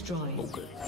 Destroyed. Okay.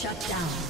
Shut down.